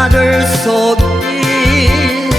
나를 속인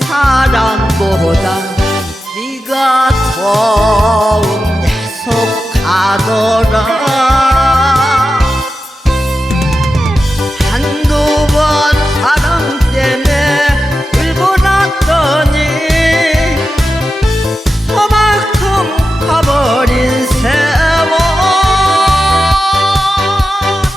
사랑보다 네가 더 속하더라.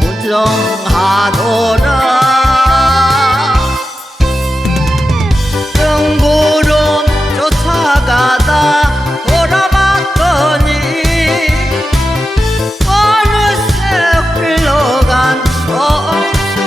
부정하노라. 뜬구름 쫓아가다 돌아봤더니 어느새 흘러간 철철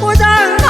고장난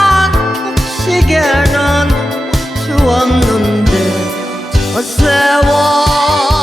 시계는 추웠는데 세월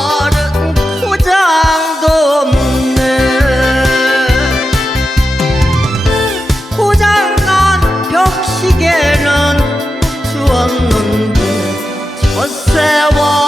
É o céu